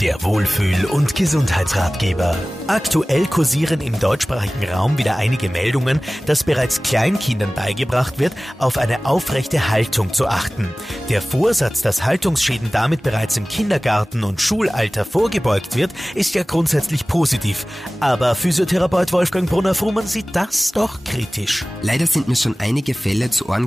Der Wohlfühl- und Gesundheitsratgeber. Aktuell kursieren im deutschsprachigen Raum wieder einige Meldungen, dass bereits Kleinkindern beigebracht wird, auf eine aufrechte Haltung zu achten. Der Vorsatz, dass Haltungsschäden damit bereits im Kindergarten und Schulalter vorgebeugt wird, ist ja grundsätzlich positiv. Aber Physiotherapeut Wolfgang Brunner-Frumann sieht das doch kritisch. Leider sind mir schon einige Fälle zu Ohren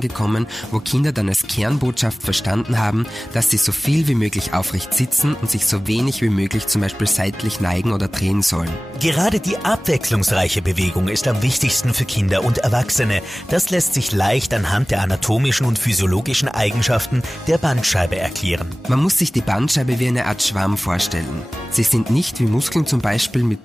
gekommen, wo Kinder dann als Kernbotschaft verstanden haben, dass sie so viel wie möglich aufrecht sitzen und sich so wenig wie möglich zum Beispiel seitlich neigen oder drehen sollen. Gerade die abwechslungsreiche Bewegung ist am wichtigsten für Kinder und Erwachsene. Das lässt sich leicht anhand der anatomischen und physiologischen Eigenschaften der Bandscheibe erklären. Man muss sich die Bandscheibe wie eine Art Schwamm vorstellen. Sie sind nicht wie Muskeln zum Beispiel mit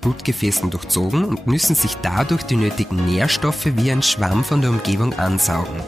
Blutgefäßen durchzogen und müssen sich dadurch die nötigen Nährstoffe wie ein Schwamm von der Umgebung ansaugen.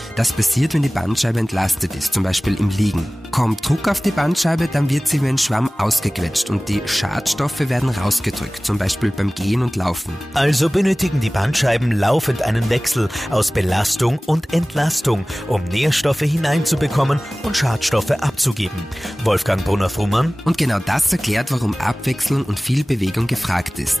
Das passiert, wenn die Bandscheibe entlastet ist, zum Beispiel im Liegen. Kommt Druck auf die Bandscheibe, dann wird sie wie ein Schwamm ausgequetscht und die Schadstoffe werden rausgedrückt, zum Beispiel beim Gehen und Laufen. Also benötigen die Bandscheiben laufend einen Wechsel aus Belastung und Entlastung, um Nährstoffe hineinzubekommen und Schadstoffe abzugeben. Wolfgang Brunner-Frummann. Und genau das erklärt, warum Abwechslung und viel Bewegung gefragt ist.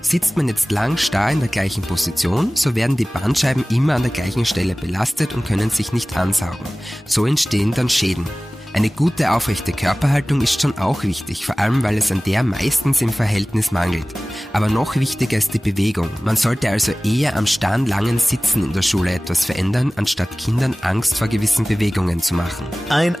Sitzt man jetzt lang starr in der gleichen Position, so werden die Bandscheiben immer an der gleichen Stelle belastet und können sich nicht ansaugen. So entstehen dann Schäden. Eine gute aufrechte Körperhaltung ist schon auch wichtig, vor allem weil es an der meistens im Verhältnis mangelt. Aber noch wichtiger ist die Bewegung. Man sollte also eher am starren langen Sitzen in der Schule etwas verändern, anstatt Kindern Angst vor gewissen Bewegungen zu machen. Ein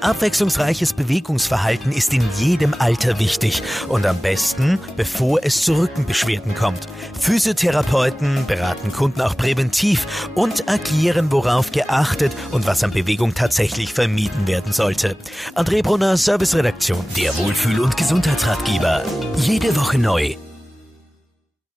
abwechslungsreiches Bewegungsverhalten ist in jedem Alter wichtig und am besten, bevor es zu Rückenbeschwerden kommt. Physiotherapeuten beraten Kunden auch präventiv und erklären, worauf geachtet und was an Bewegung tatsächlich vermieden werden sollte. André Brunner, Serviceredaktion. Der Wohlfühl- und Gesundheitsratgeber. Jede Woche neu.